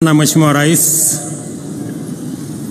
Na Mheshimiwa Rais,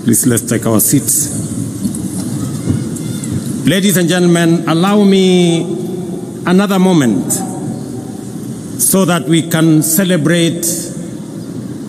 please let's take our seats. Ladies and gentlemen, allow me another moment so that we can celebrate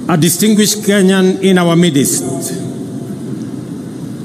a distinguished Kenyan in our midst,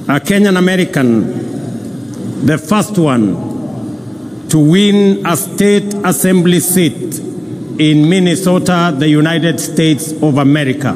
a Kenyan American, the first one to win a state assembly seat in Minnesota, the United States of America.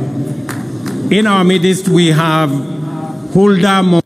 In our midst, we have Hulda Mo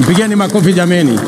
Mpigeni makofi jameni.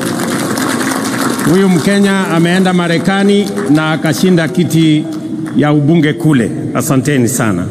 Huyu Mkenya ameenda Marekani na akashinda kiti ya ubunge kule. Asanteni sana.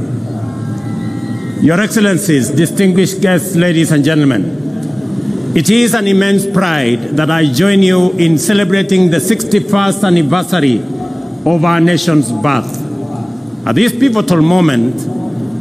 Your Excellencies, distinguished guests, ladies and gentlemen, it is an immense pride that I join you in celebrating the 61st anniversary of our nation's birth. At this pivotal moment,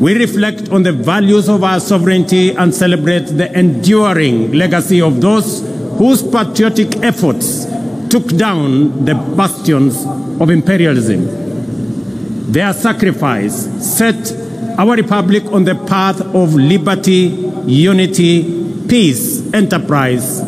we reflect on the values of our sovereignty and celebrate the enduring legacy of those whose patriotic efforts took down the bastions of imperialism. Their sacrifice set our republic on the path of liberty, unity, peace, enterprise,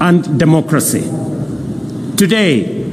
and democracy. Today,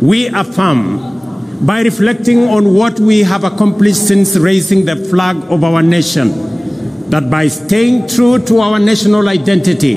we affirm by reflecting on what we have accomplished since raising the flag of our nation, that by staying true to our national identity,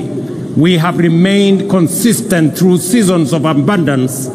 we have remained consistent through seasons of abundance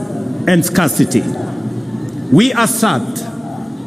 and scarcity. We assert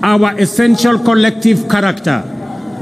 our essential collective character,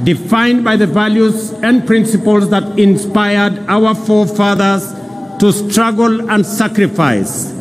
defined by the values and principles that inspired our forefathers to struggle and sacrifice,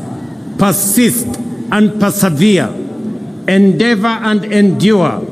persist and persevere, endeavor and endure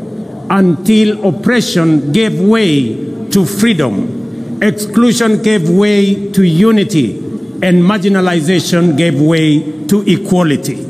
until oppression gave way to freedom, exclusion gave way to unity, and marginalization gave way to equality.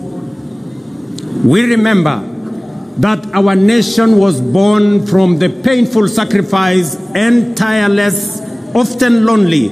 We remember that our nation was born from the painful sacrifice and tireless, often lonely,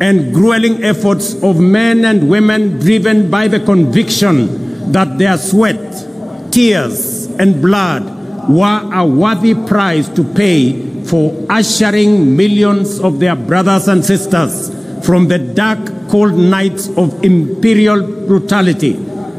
and grueling efforts of men and women driven by the conviction that their sweat, tears, and blood were a worthy price to pay for ushering millions of their brothers and sisters from the dark, cold nights of imperial brutality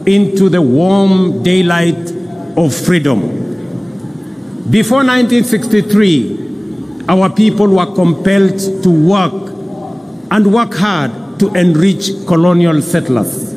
into the warm daylight of freedom. Before 1963, our people were compelled to work and work hard to enrich colonial settlers.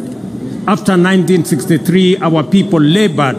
After 1963, our people labored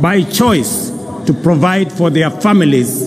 by choice to provide for their families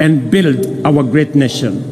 and build our great nation.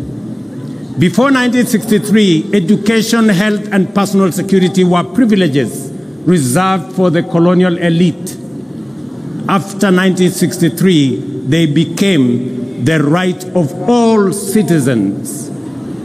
Before 1963, education, health, and personal security were privileges reserved for the colonial elite. After 1963, they became the right of all citizens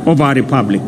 of our republic.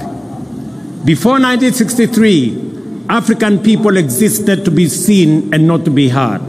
Before 1963, African people existed to be seen and not to be heard.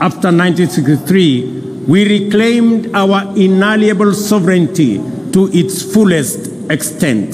After 1963, we reclaimed our inalienable sovereignty to its fullest extent.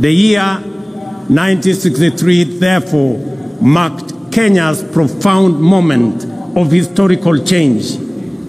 The year 1963, therefore, marked Kenya's profound moment of historical change,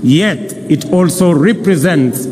yet it also represents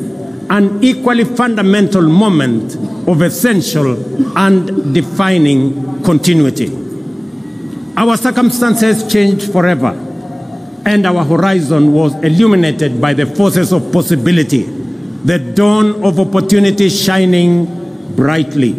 an equally fundamental moment of essential and defining continuity. Our circumstances changed forever, and our horizon was illuminated by the forces of possibility, the dawn of opportunity shining brightly.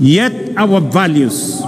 Yet our values,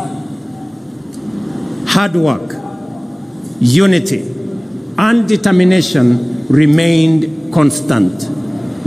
hard work, unity, and determination remained constant.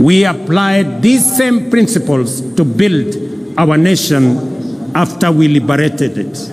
We applied these same principles to build our nation after we liberated it.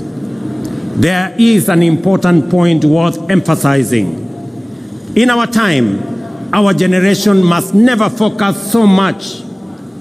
There is an important point worth emphasizing. In our time, our generation must never focus so much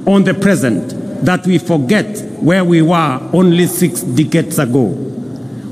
on the present that we forget where we were only six decades ago.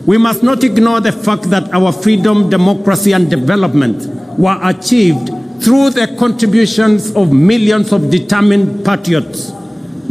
We must not ignore the fact that our freedom, democracy, and development were achieved through the contributions of millions of determined patriots,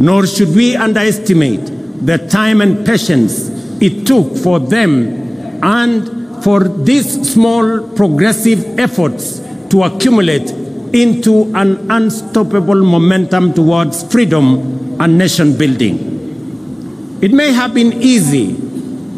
nor should we underestimate the time and patience it took for them and for these small progressive efforts to accumulate into an unstoppable momentum towards freedom and nation building. It may have been easy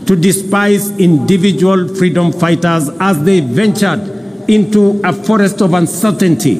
to despise individual freedom fighters as they ventured into a forest of uncertainty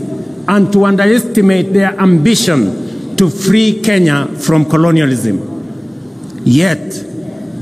and to underestimate their ambition to free Kenya from colonialism. Yet,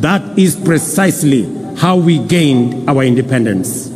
that is precisely how we gained our independence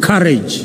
courage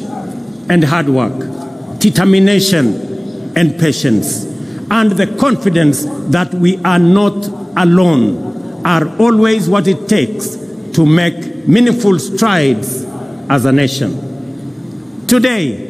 and hard work, determination and patience, and the confidence that we are not alone are always what it takes to make meaningful strides as a nation. Today,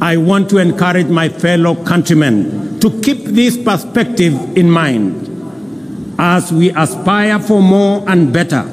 I want to encourage my fellow countrymen to keep this perspective in mind. As we aspire for more and better,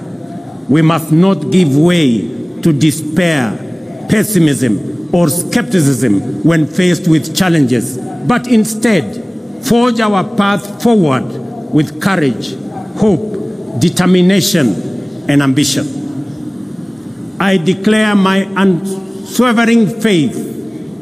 we must not give way to despair, pessimism, or skepticism when faced with challenges, but instead forge our path forward with courage, hope, determination, and ambition. I declare my unswerving faith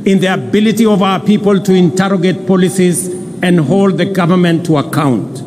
in the ability of our people to interrogate policies and hold the government to account.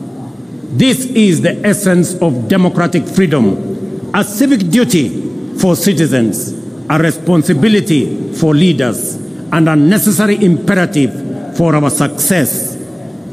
This is the essence of democratic freedom, a civic duty for citizens, a responsibility for leaders, and a necessary imperative for our success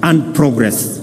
and progress.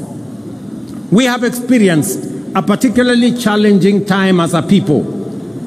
We have experienced a particularly challenging time as a people,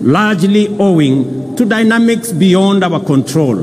largely owing to dynamics beyond our control,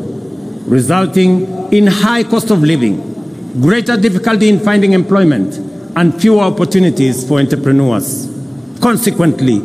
resulting in high cost of living, greater difficulty in finding employment, and fewer opportunities for entrepreneurs. Consequently,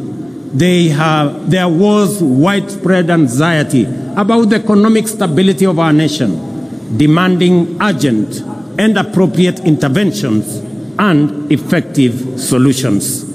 have, there was widespread anxiety about the economic stability of our nation, demanding urgent and appropriate interventions and effective solutions.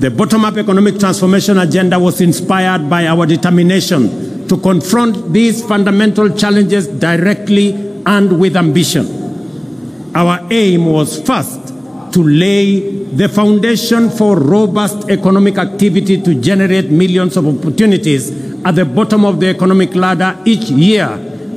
The bottom up economic transformation agenda was inspired by our determination to confront these fundamental challenges directly and with ambition. Our aim was first to lay the foundation for robust economic activity to generate millions of opportunities at the bottom of the economic ladder each year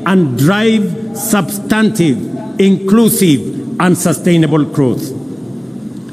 and drive substantive, inclusive, and sustainable growth.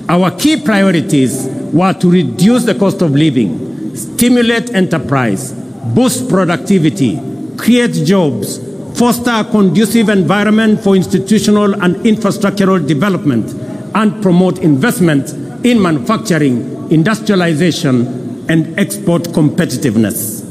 Our key priorities were to reduce the cost of living, stimulate enterprise, boost productivity, create jobs, foster a conducive environment for institutional and infrastructural development, and promote investment in manufacturing, industrialization, and export competitiveness.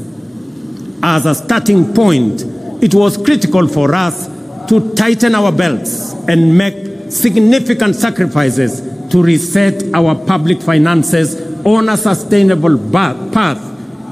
As a starting point, it was critical for us to tighten our belts and make significant sacrifices to reset our public finances on a sustainable path,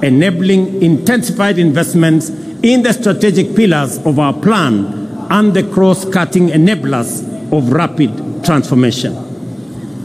enabling intensified investments in the strategic pillars of our plan and the cross-cutting enablers of rapid transformation.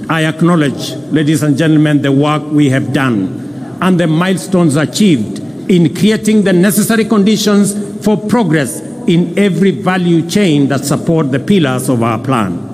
I acknowledge, ladies and gentlemen, the work we have done and the milestones achieved in creating the necessary conditions for progress in every value chain that support the pillars of our plan.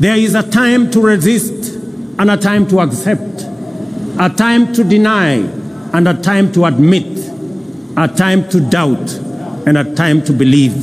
There is a time to resist and a time to accept, a time to deny and a time to admit, a time to doubt and a time to believe.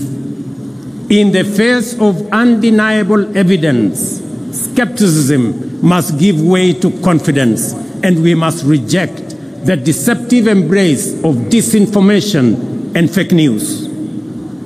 In the face of undeniable evidence, skepticism must give way to confidence and we must reject the deceptive embrace of disinformation and fake news.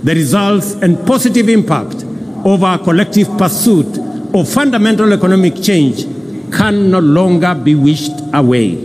The results and positive impact of our collective pursuit of fundamental economic change can no longer be wished away.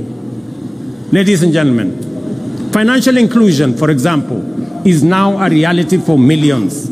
Ladies and gentlemen, financial inclusion, for example, is now a reality for millions.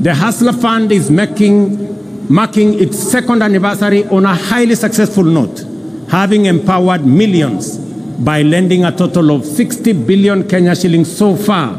The Hustler Fund is making, marking its second anniversary on a highly successful note, having empowered millions by lending a total of 60 billion Kenya shillings so far,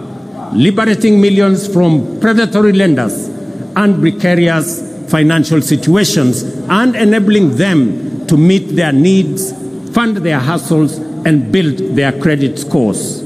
liberating millions from predatory lenders and precarious financial situations and enabling them to meet their needs, fund their hustles, and build their credit scores.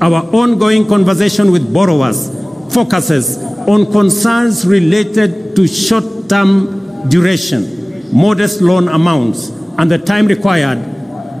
Our ongoing conversation with borrowers focuses on concerns related to short term duration, modest loan amounts, and the time required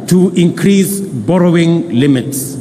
to increase borrowing limits.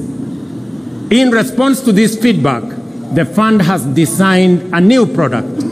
In response to this feedback, the fund has designed a new product,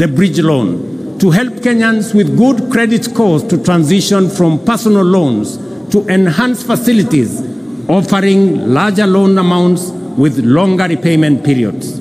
the bridge loan, to help Kenyans with good credit scores to transition from personal loans to enhanced facilities offering larger loan amounts with longer repayment periods.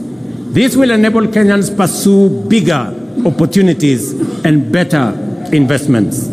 This will enable Kenyans pursue bigger opportunities and better investments.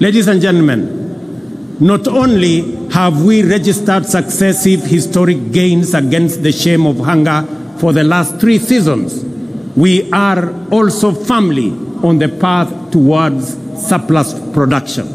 Ladies and gentlemen, not only have we registered successive historic gains against the shame of hunger for the last three seasons, we are also firmly on the path towards surplus production.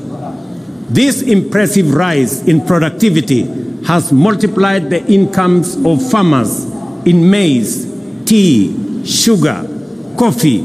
This impressive rise in productivity has multiplied the incomes of farmers in maize, tea, sugar, coffee,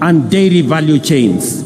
and dairy value chains.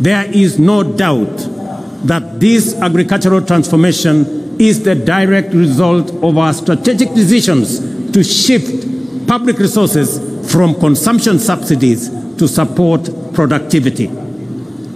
There is no doubt that this agricultural transformation is the direct result of our strategic decisions to shift public resources from consumption subsidies to support productivity.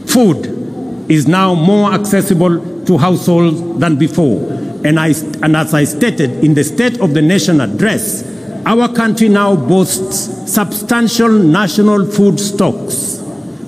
Food is now more accessible to households than before. And, I, and as I stated in the State of the Nation address, our country now boasts substantial national food stocks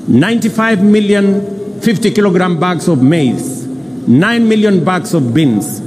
95 million 50 kilogram bags of maize, 9 million bags of beans,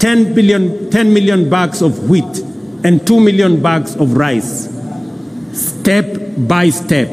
10, billion, 10 million bags of wheat, and 2 million bags of rice. Step by step,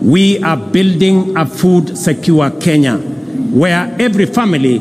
we are building a food secure Kenya where every family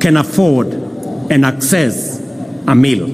can afford and access a meal.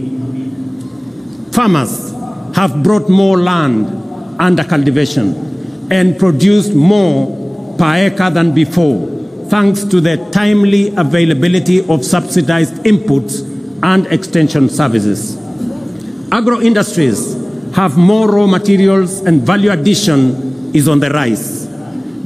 Farmers have brought more land under cultivation and produced more per acre than before, thanks to the timely availability of subsidized inputs and extension services. Agro industries have more raw materials and value addition is on the rise.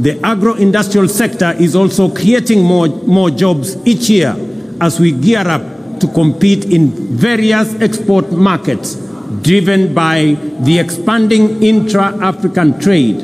The agro-industrial sector is also creating more, more jobs each year as we gear up to compete in various export markets driven by the expanding intra-African trade,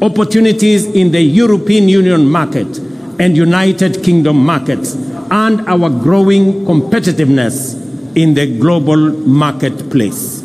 opportunities in the European Union market and United Kingdom markets, and our growing competitiveness in the global marketplace.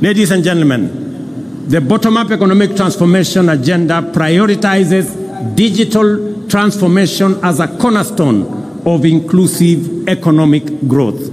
Ladies and gentlemen, the bottom-up economic transformation agenda prioritizes digital transformation as a cornerstone of inclusive economic growth.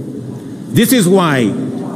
This is why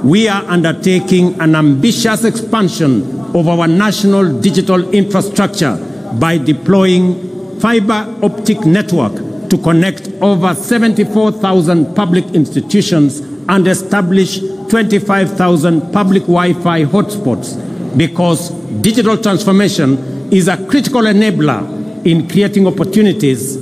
we are undertaking an ambitious expansion of our national digital infrastructure by deploying fiber optic network to connect over 74,000 public institutions and establish 25,000 public Wi-Fi hotspots because digital transformation is a critical enabler in creating opportunities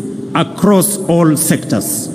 across all sectors.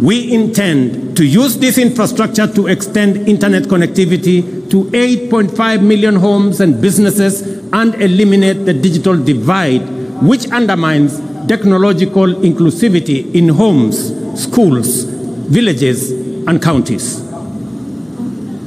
We intend to use this infrastructure to extend internet connectivity to 8.5 million homes and businesses and eliminate the digital divide, which undermines technological inclusivity in homes, schools, villages, and counties.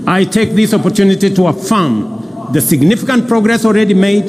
I take this opportunity to affirm the significant progress already made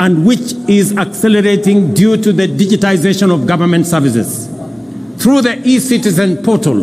and which is accelerating due to the digitization of government services. Through the e-citizen portal,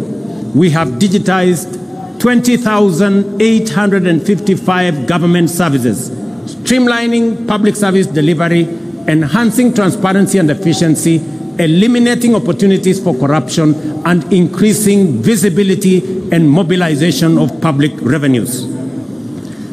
we have digitized 20,855 government services, streamlining public service delivery, enhancing transparency and efficiency, eliminating opportunities for corruption, and increasing visibility and mobilization of public revenues.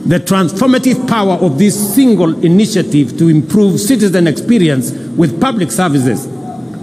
The transformative power of this single initiative to improve citizen experience with public services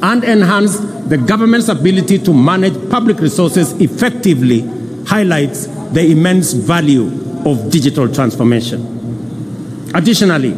and enhance the government's ability to manage public resources effectively highlights the immense value of digital transformation. Additionally,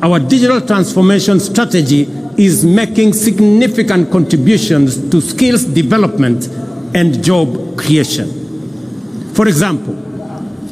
our digital transformation strategy is making significant contributions to skills development and job creation. For example,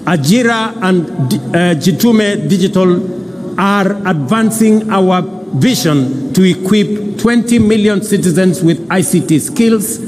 Ajira and uh, Jitume Digital are advancing our vision to equip 20 million citizens with ICT skills,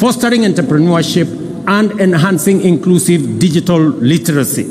fostering entrepreneurship, and enhancing inclusive digital literacy.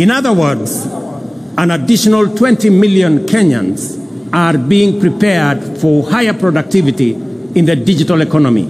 In other words, an additional 20 million Kenyans are being prepared for higher productivity in the digital economy.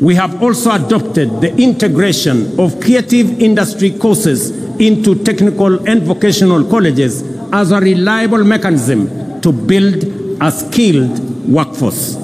We have also adopted the integration of creative industry courses into technical and vocational colleges as a reliable mechanism to build a skilled workforce.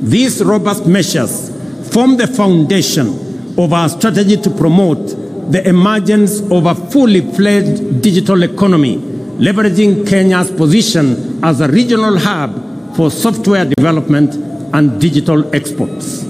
These robust measures form the foundation of our strategy to promote the emergence of a fully fledged digital economy, leveraging Kenya's position as a regional hub for software development and digital exports.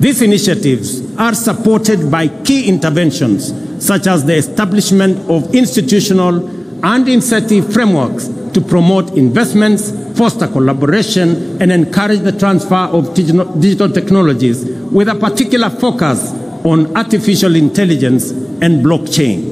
These initiatives are supported by key interventions such as the establishment of institutional and incentive frameworks to promote investments, foster collaboration, and encourage the transfer of digital technologies with a particular focus on artificial intelligence and blockchain.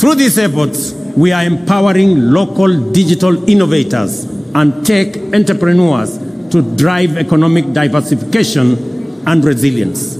Through these efforts, we are empowering local digital innovators and tech entrepreneurs to drive economic diversification and resilience.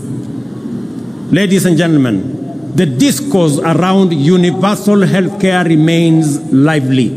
Ladies and gentlemen, the discourse around universal healthcare remains lively,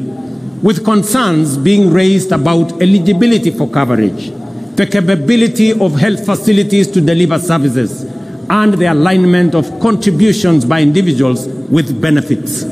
with concerns being raised about eligibility for coverage, the capability of health facilities to deliver services, and the alignment of contributions by individuals with benefits.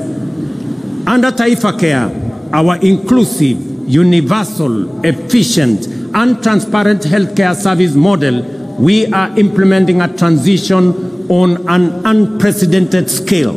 Under Taifa Care, our inclusive, universal, efficient, and transparent healthcare service model, we are implementing a transition on an unprecedented scale.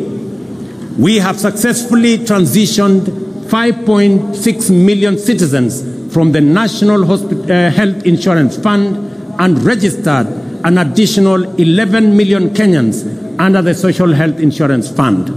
We have successfully transitioned 5.6 million citizens from the National Hospi- uh, Health Insurance Fund and registered an additional 11 million Kenyans under the Social Health Insurance Fund.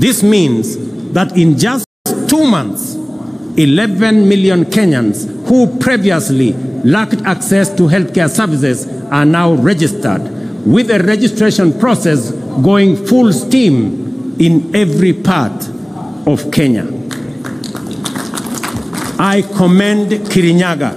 This means that in just two months, 11 million Kenyans who previously lacked access to healthcare services are now registered, with the registration process going full steam in every part of Kenya. I commend Kirinyaga,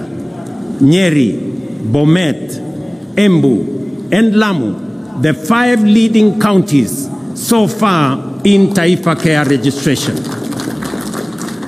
Nyeri, Bomet, Embu, and Lamu, the five leading counties so far in Taifa Care registration.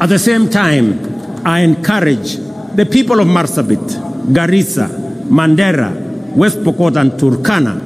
At the same time, I encourage the people of Marsabit, Garissa, Mandera, West Pokot, and Turkana,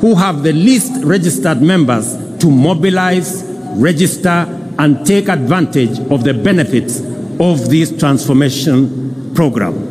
who have the least registered members, to mobilize, register, and take advantage of the benefits of this transformation program.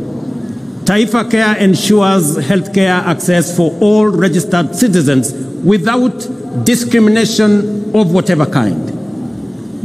Taifa Care ensures healthcare access for all registered citizens without discrimination of whatever kind.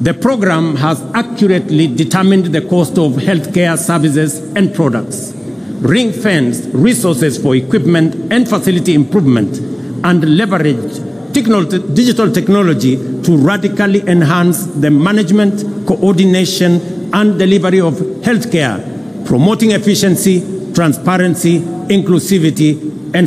The program has accurately determined the cost of healthcare services and products, ring fenced resources for equipment and facility improvement, and leveraged digital technology to radically enhance the management, coordination, and delivery of healthcare, promoting efficiency, transparency, inclusivity, and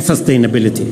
sustainability.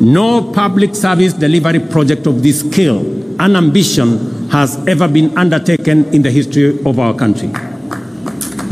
No public service delivery project of this scale and ambition has ever been undertaken in the history of our country.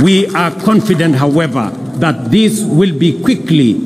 We are confident, however, that this will be quickly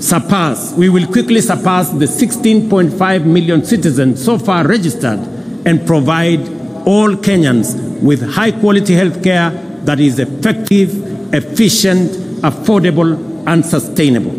surpassed. we will quickly surpass the 16.5 million citizens so far registered and provide all Kenyans with high quality health care that is effective, efficient, affordable, and sustainable.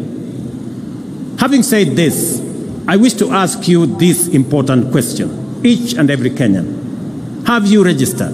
Having said this, I wish to ask you this important question, each and every Kenyan. Have you registered?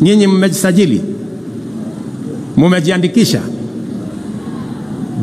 Nyinyi mmejisajili? Mumejiandikisha?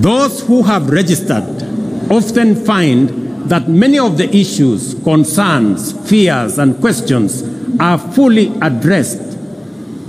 Those who have registered often find that many of the issues, concerns, fears, and questions are fully addressed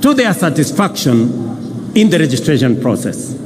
to their satisfaction in the registration process.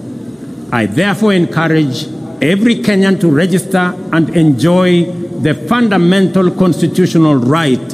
I therefore encourage every Kenyan to register and enjoy the fundamental constitutional right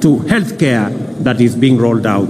to health care that is being rolled out.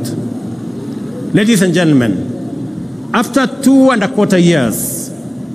Ladies and gentlemen, after two and a quarter years,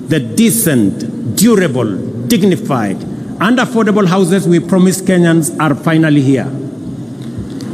the decent, durable, dignified, and affordable houses we promised Kenyans are finally here.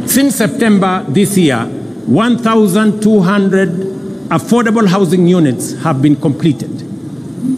Since September this year, 1,200 affordable housing units have been completed.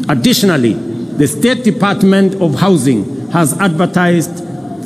Additionally, the State Department of Housing has advertised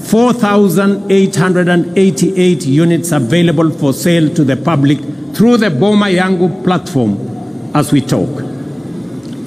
4,888 units available for sale to the public through the Boma Yangu platform as we talk.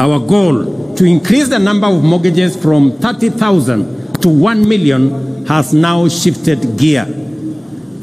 Our goal to increase the number of mortgages from 30,000 to 1 million has now shifted gear.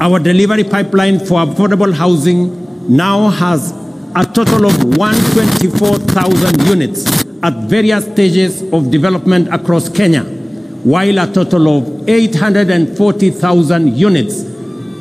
Our delivery pipeline for affordable housing now has a total of 124,000 units at various stages of development across Kenya, while a total of 840,000 units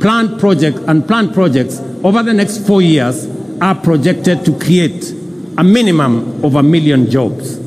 planned project and planned projects over the next four years are projected to create a minimum of a million jobs.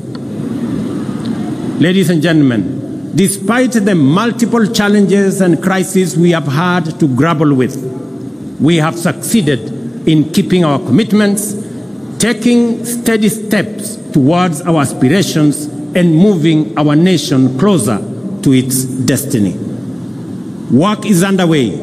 Ladies and gentlemen, despite the multiple challenges and crises we have had to grapple with, we have succeeded in keeping our commitments, taking steady steps towards our aspirations, and moving our nation closer to its destiny. Work is underway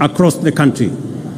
across the country,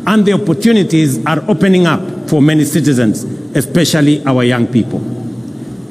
and the opportunities are opening up for many citizens, especially our young people.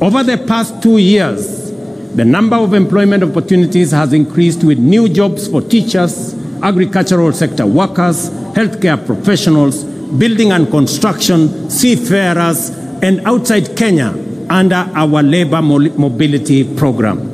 Over the past two years, the number of employment opportunities has increased with new jobs for teachers, agricultural sector workers, healthcare professionals, building and construction, seafarers, and outside Kenya under our labor mobility program.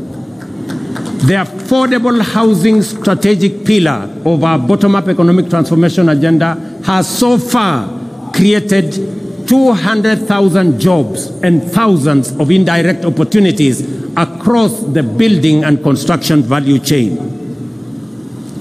The affordable housing strategic pillar of our bottom up economic transformation agenda has so far created 200,000 jobs and thousands of indirect opportunities across the building and construction value chain.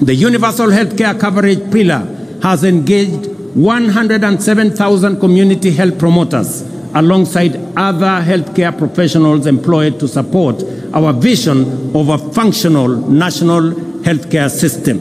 The universal healthcare coverage pillar has engaged 107,000 community health promoters alongside other healthcare professionals employed to support our vision of a functional national healthcare system.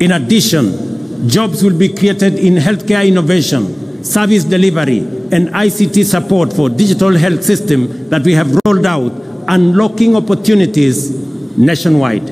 In addition, jobs will be created in healthcare innovation, service delivery, and ICT support for digital health system that we have rolled out, unlocking opportunities nationwide.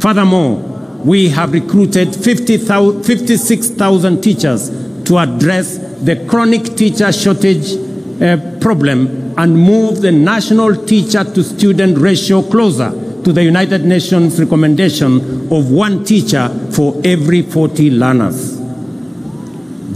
Furthermore, we have recruited 56,000 teachers to address the chronic teacher shortage uh, problem and move the national teacher to student ratio closer to the United Nations recommendation of one teacher for every 40 learners.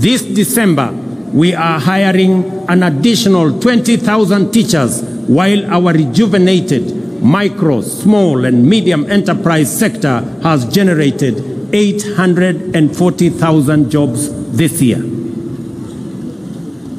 This December, we are hiring an additional 20,000 teachers while our rejuvenated micro, small, and medium enterprise sector has generated 840,000 jobs this year.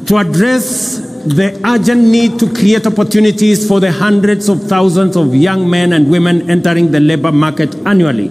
To address the urgent need to create opportunities for the hundreds of thousands of young men and women entering the labor market annually,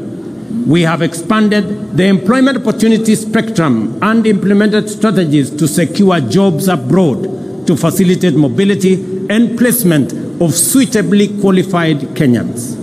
we have expanded the employment opportunity spectrum and implemented strategies to secure jobs abroad to facilitate mobility and placement of suitably qualified Kenyans.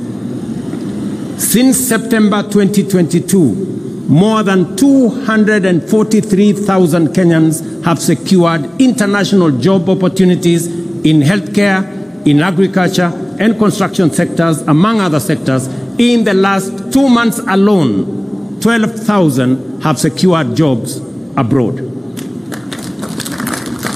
Since September 2022, more than 243,000 Kenyans have secured international job opportunities in healthcare, in agriculture, and construction sectors, among other sectors. In the last two months alone, 12,000 have secured jobs abroad.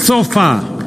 So far,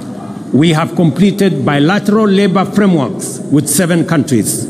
we have completed bilateral labor frameworks with seven countries,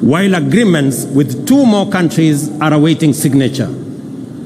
while agreements with two more countries are awaiting signature.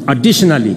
Additionally,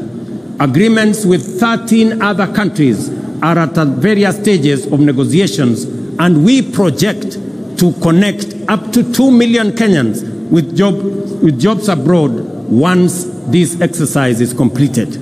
agreements with 13 other countries are at various stages of negotiations, and we project to connect up to 2 million Kenyans with, job, with jobs abroad once this exercise is completed.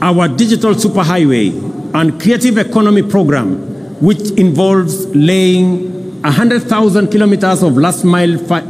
Our digital superhighway and creative economy program, which involves laying 100,000 kilometers of last mile fi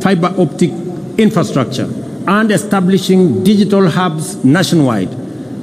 fiber optic infrastructure and establishing digital hubs nationwide,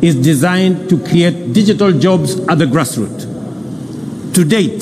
is designed to create digital jobs at the grassroots. To date,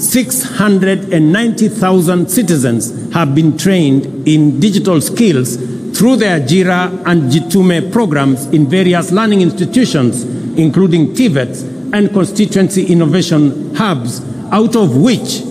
690,000 citizens have been trained in digital skills through the Ajira and Jitume programs in various learning institutions including TVETs and constituency innovation hubs, out of which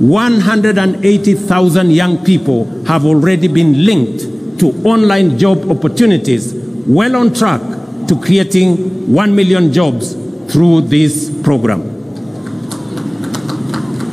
180,000 young people have already been linked to online job opportunities, well on track to creating 1 million jobs through this program.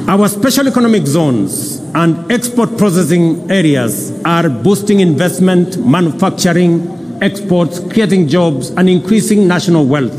Our special economic zones and export processing areas are boosting investment, manufacturing, exports, creating jobs, and increasing national wealth.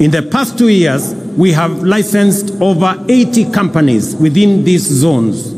In the past two years, we have licensed over 80 companies within these zones,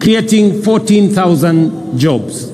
creating 14,000 jobs.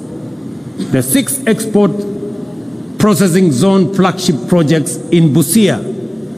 The six export processing zone flagship projects in Busia,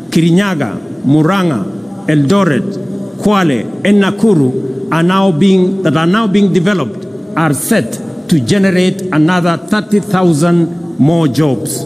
Kirinyaga, Muranga, Eldoret, Kwale, and Nakuru are now being, that are now being developed are set to generate another 30,000 more jobs.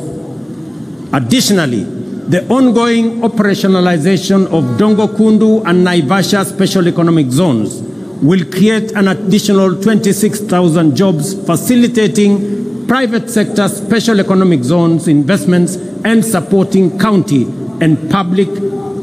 Additionally, the ongoing operationalization of Dongo Kundu and Naivasha special economic zones will create an additional 26,000 jobs facilitating private sector special economic zones investments and supporting county and public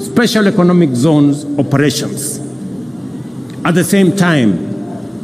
special economic zones operations. At the same time,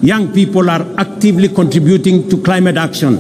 young people are actively contributing to climate action,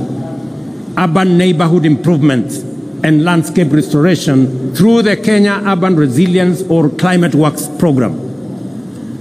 urban neighborhood improvements, and landscape restoration through the Kenya Urban Resilience or Climate Works program.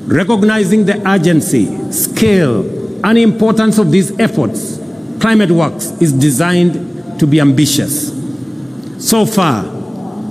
Recognizing the urgency, scale, and importance of these efforts, Climate Works is designed to be ambitious. So far,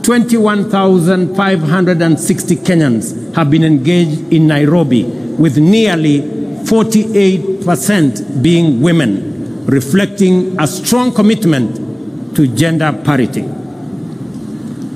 21,560 Kenyans have been engaged in Nairobi, with nearly 48% being women, reflecting a strong commitment to gender parity.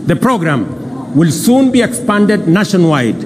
The program will soon be expanded nationwide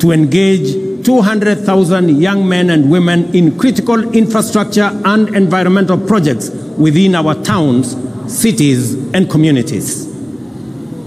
to engage 200,000 young men and women in critical infrastructure and environmental projects within our towns, cities, and communities.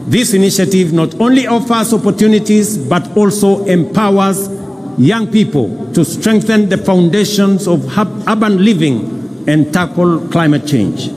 This initiative not only offers opportunities but also empowers young people to strengthen the foundations of urban living and tackle climate change.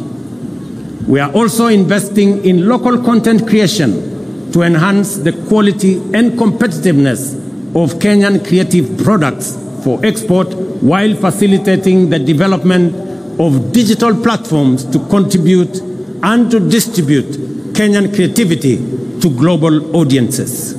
We are also investing in local content creation to enhance the quality and competitiveness of Kenyan creative products for export while facilitating the development of digital platforms to contribute and to distribute Kenyan creativity to global audiences.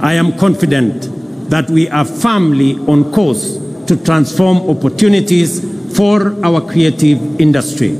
I am confident that we are firmly on course to transform opportunities for our creative industry.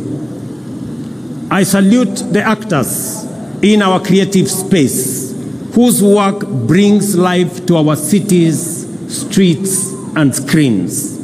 I salute the actors in our creative space whose work brings life to our cities, streets, and screens.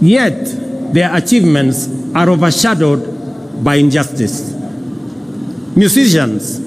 Yet, their achievements are overshadowed by injustice. Musicians,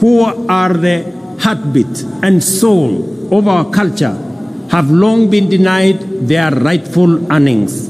who are the heartbeat and soul of our culture, have long been denied their rightful earnings.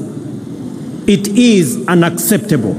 It is unacceptable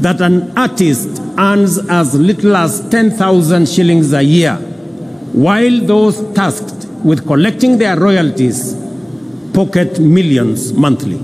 that an artist earns as little as 10,000 shillings a year, while those tasked with collecting their royalties pocket millions monthly.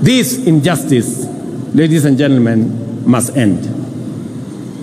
This injustice, ladies and gentlemen, must end.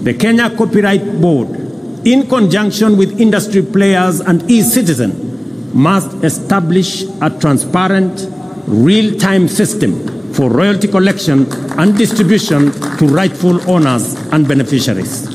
The Kenya Copyright Board, in conjunction with industry players and e-citizen, must establish a transparent, real-time system for royalty collection and distribution to rightful owners and beneficiaries.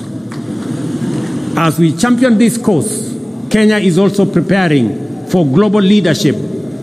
As we champion this cause, Kenya is also preparing for global leadership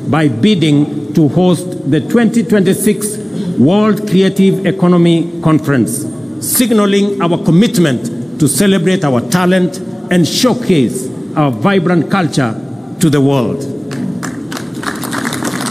by bidding to host the 2026 World Creative Economy Conference, signaling our commitment to celebrate our talent and showcase our vibrant culture to the world.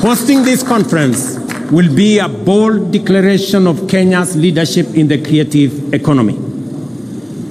Hosting this conference will be a bold declaration of Kenya's leadership in the creative economy.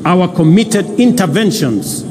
Our committed interventions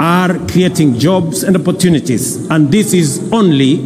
are creating jobs and opportunities, and this is only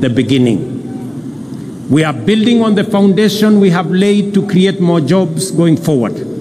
the beginning. We are building on the foundation we have laid to create more jobs going forward.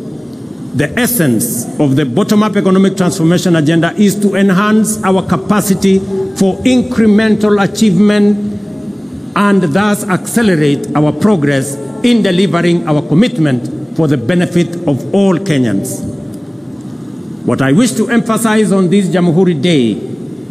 The essence of the bottom up economic transformation agenda is to enhance our capacity for incremental achievement and thus accelerate our progress in delivering our commitment for the benefit of all Kenyans. What I wish to emphasize on this Jamhuri Day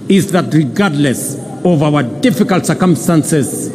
is that regardless of our difficult circumstances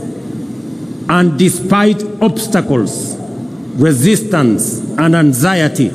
and despite obstacles, resistance, and anxiety,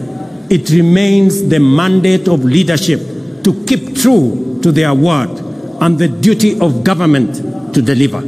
it remains the mandate of leadership to keep true to their word and the duty of government to deliver.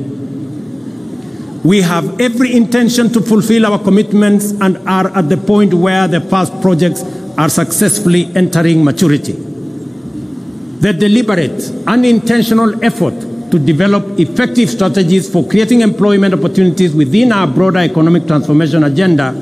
We have every intention to fulfill our commitments and are at the point where the first projects are successfully entering maturity. The deliberate, unintentional effort to develop effective strategies for creating employment opportunities within our broader economic transformation agenda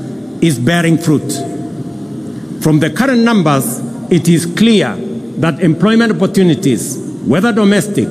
is bearing fruit. From the current numbers, it is clear that employment opportunities, whether domestic,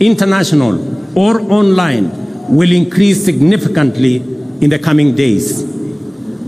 international, or online, will increase significantly in the coming days.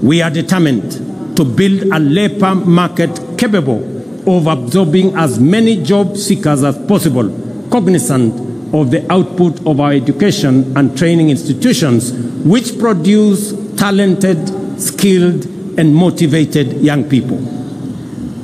We are determined to build a labor market capable of absorbing as many job seekers as possible, cognizant of the output of our education and training institutions, which produce talented, skilled, and motivated young people.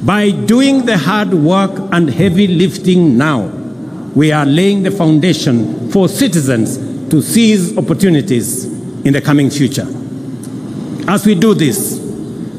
By doing the hard work and heavy lifting now, we are laying the foundation for citizens to seize opportunities in the coming future. As we do this,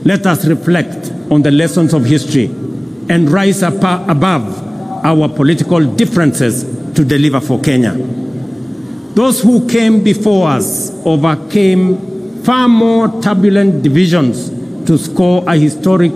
let us reflect on the lessons of history and rise uh, above our political differences to deliver for Kenya. Those who came before us overcame far more turbulent divisions to score a historic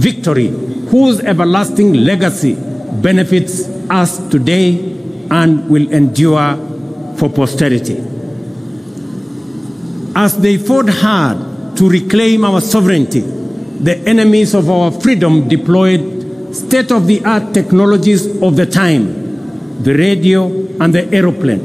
victory whose everlasting legacy benefits us today and will endure for posterity. As they fought hard to reclaim our sovereignty, the enemies of our freedom deployed state of the art technologies of the time, the radio and the aeroplane,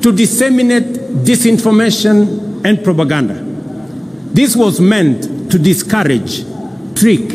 to disseminate disinformation and propaganda. This was meant to discourage, trick,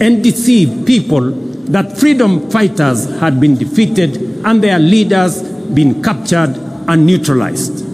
and deceive people that freedom fighters had been defeated and their leaders been captured and neutralized.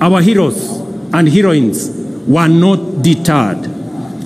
Our heroes and heroines were not deterred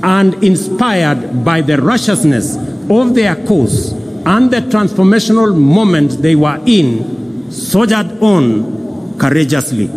and inspired by the righteousness of their cause and the transformational moment they were in, soldiered on courageously.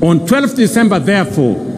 On 12th December, therefore,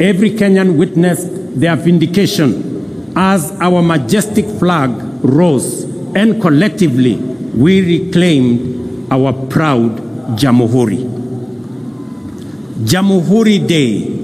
every Kenyan witnessed their vindication as our majestic flag rose and collectively we reclaimed our proud Jamhuri. Jamhuri Day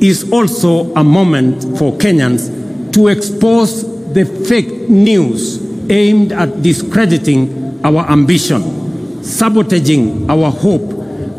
is also a moment for Kenyans to expose the fake news aimed at discrediting our ambition, sabotaging our hope,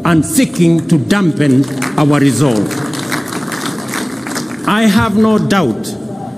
and seeking to dampen our resolve. I have no doubt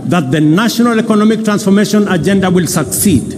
that the National Economic Transformation Agenda will succeed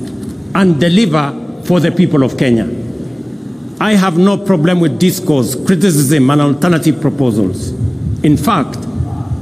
and deliver for the people of Kenya. I have no problem with discourse, criticism, and alternative proposals. In fact,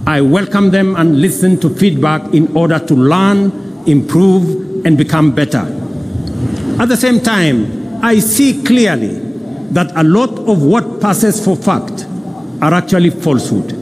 I welcome them and listen to feedback in order to learn, improve, and become better. At the same time, I see clearly that a lot of what passes for fact are actually falsehood,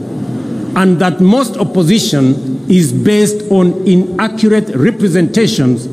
and that most opposition is based on inaccurate representations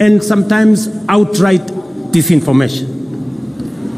and sometimes outright disinformation.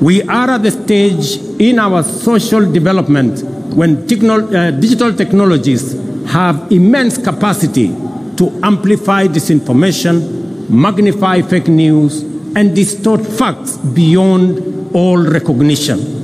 We are at the stage in our social development when uh, digital technologies have immense capacity to amplify disinformation, magnify fake news, and distort facts beyond all recognition.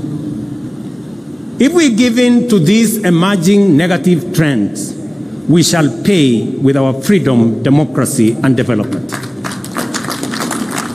If we give in to these emerging negative trends, we shall pay with our freedom, democracy, and development.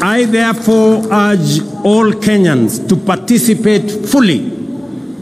I therefore urge all Kenyans to participate fully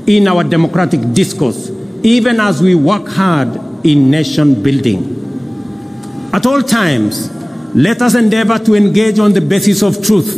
in our democratic discourse, even as we work hard in nation building. At all times, let us endeavor to engage on the basis of truth.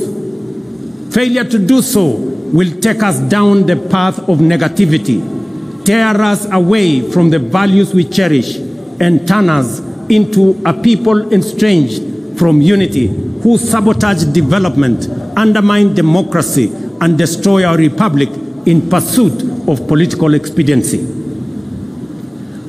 Failure to do so will take us down the path of negativity, tear us away from the values we cherish, and turn us into a people estranged from unity who sabotage development, undermine democracy, and destroy our republic in pursuit of political expediency.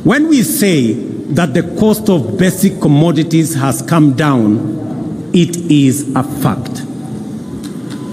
When we say that the cost of basic commodities has come down, it is a fact.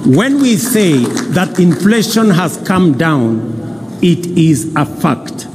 When we say that inflation has come down, it is a fact.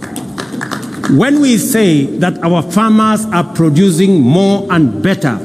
When we say that our farmers are producing more and better,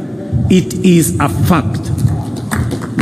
it is a fact.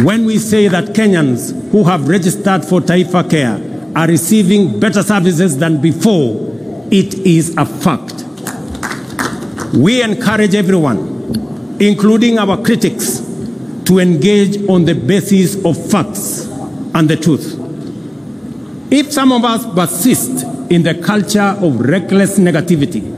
When we say that Kenyans who have registered for Taifa Care are receiving better services than before, it is a fact. We encourage everyone, including our critics, to engage on the basis of facts and the truth. If some of us persist in the culture of reckless negativity,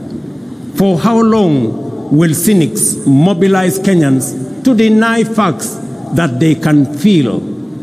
for how long will cynics mobilize Kenyans to deny facts that they can feel,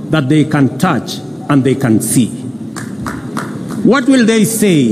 that they can touch, and they can see? What will they say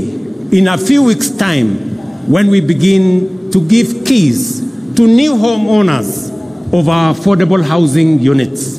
in a few weeks' time when we begin to give keys to new homeowners of our affordable housing units?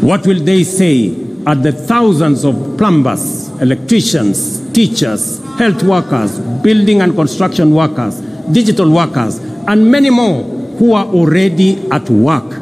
What will they say at the thousands of plumbers, electricians, teachers, health workers, building and construction workers, digital workers, and many more who are already at work,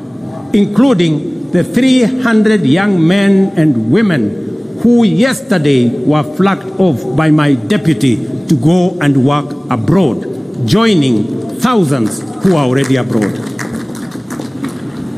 including the 300 young men and women who yesterday were flagged off by my deputy to go and work abroad, joining thousands who are already abroad.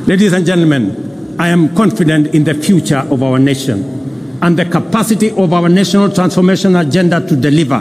Ladies and gentlemen, I am confident in the future of our nation and the capacity of our national transformation agenda to deliver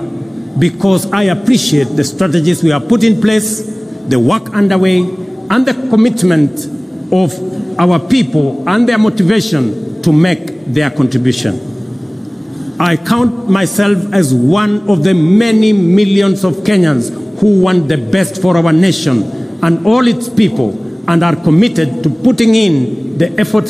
because I appreciate the strategies we have put in place, the work underway, and the commitment of our people and their motivation to make their contribution. I count myself as one of the many millions of Kenyans who want the best for our nation and all its people and are committed to putting in the effort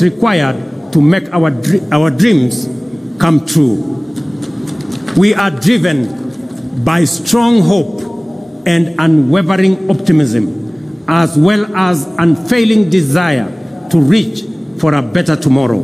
required to make our, our dreams come true. We are driven by strong hope and unwavering optimism, as well as unfailing desire to reach for a better tomorrow.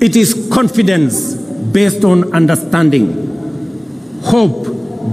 It is confidence based on understanding, hope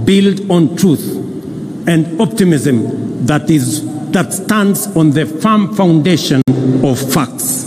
built on truth, and optimism that, is, that stands on the firm foundation of facts.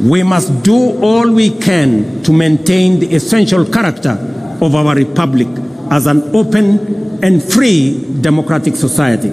We must do all we can to maintain the essential character of our republic as an open and free democratic society.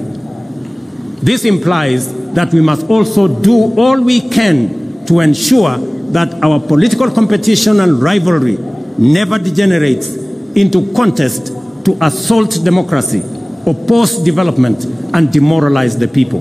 This implies that we must also do all we can to ensure that our political competition and rivalry never degenerates into contest to assault democracy, oppose development, and demoralize the people.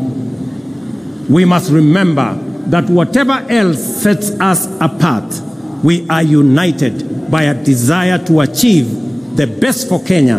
We must remember that whatever else sets us apart, we are united by a desire to achieve the best for Kenya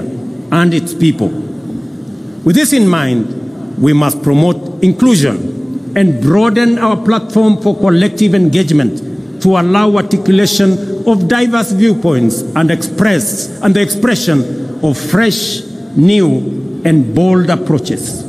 and its people. With this in mind, we must promote inclusion and broaden our platform for collective engagement to allow articulation of diverse viewpoints and express and the expression of fresh, new, and bold approaches.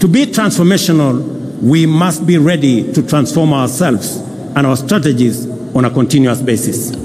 To be transformational, we must be ready to transform ourselves and our strategies on a continuous basis.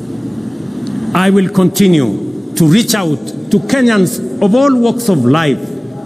I will continue to reach out to Kenyans of all walks of life,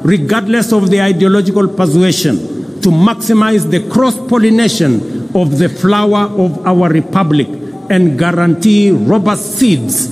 regardless of their ideological persuasion, to maximize the cross pollination of the flower of our republic and guarantee robust seeds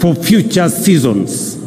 for future seasons.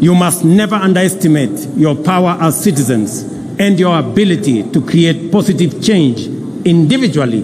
You must never underestimate your power as citizens and your ability to create positive change individually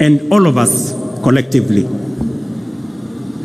and all of us collectively.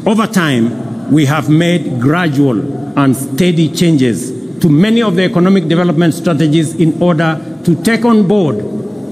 Over time, we have made gradual and steady changes to many of the economic development strategies in order to take on board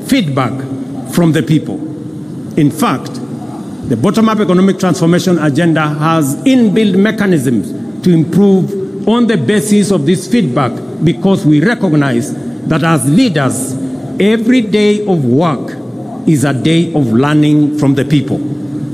feedback from the people. In fact, the bottom-up economic transformation agenda has inbuilt mechanisms to improve on the basis of this feedback because we recognize that as leaders, every day of work is a day of learning from the people,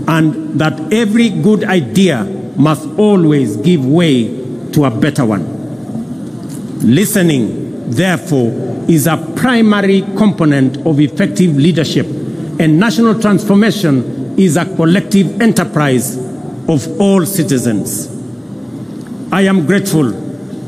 and that every good idea must always give way to a better one. Listening, therefore, is a primary component of effective leadership, and national transformation is a collective enterprise of all citizens. I am grateful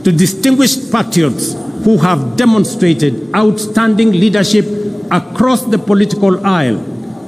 to distinguished patriots who have demonstrated outstanding leadership across the political aisle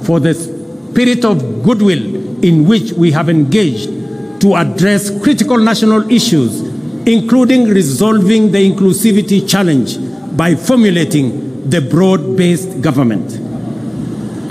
for the spirit of goodwill in which we have engaged to address critical national issues, including resolving the inclusivity challenge by formulating the broad based government.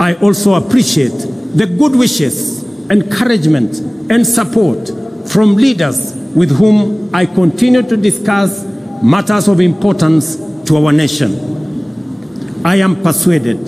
I also appreciate the good wishes, encouragement, and support from leaders with whom I continue to discuss matters of importance to our nation. I am persuaded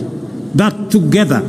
that together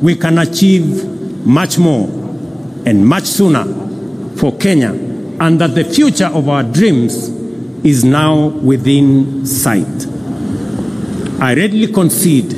we can achieve much more and much sooner for Kenya, and that the future of our dreams is now within sight. I readily concede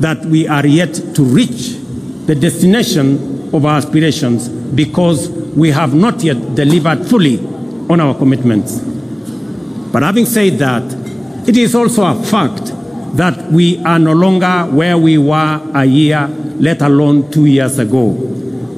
that we are yet to reach the destination of our aspirations because we have not yet delivered fully on our commitments. But having said that, it is also a fact that we are no longer where we were a year, let alone two years ago.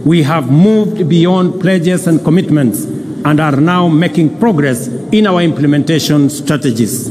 We have moved beyond pledges and commitments and are now making progress in our implementation strategies.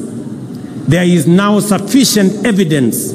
There is now sufficient evidence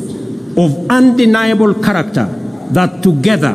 of undeniable character that together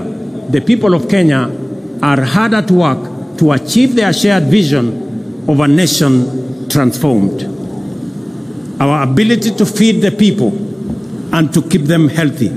the people of Kenya are hard at work to achieve their shared vision of a nation transformed. Our ability to feed the people and to keep them healthy,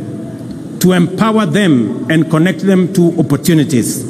to empower them and connect them to opportunities,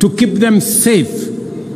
to keep them safe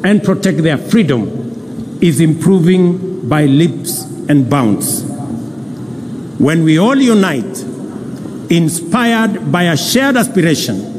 and protect their freedom is improving by leaps and bounds. When we all unite, inspired by a shared aspiration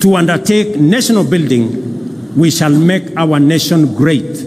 to undertake national building, we shall make our nation great,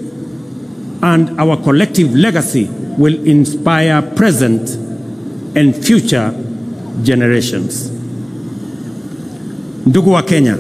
and our collective legacy will inspire present and future generations. Ndugu wa Kenya,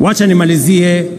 wacha nimalizie